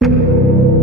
you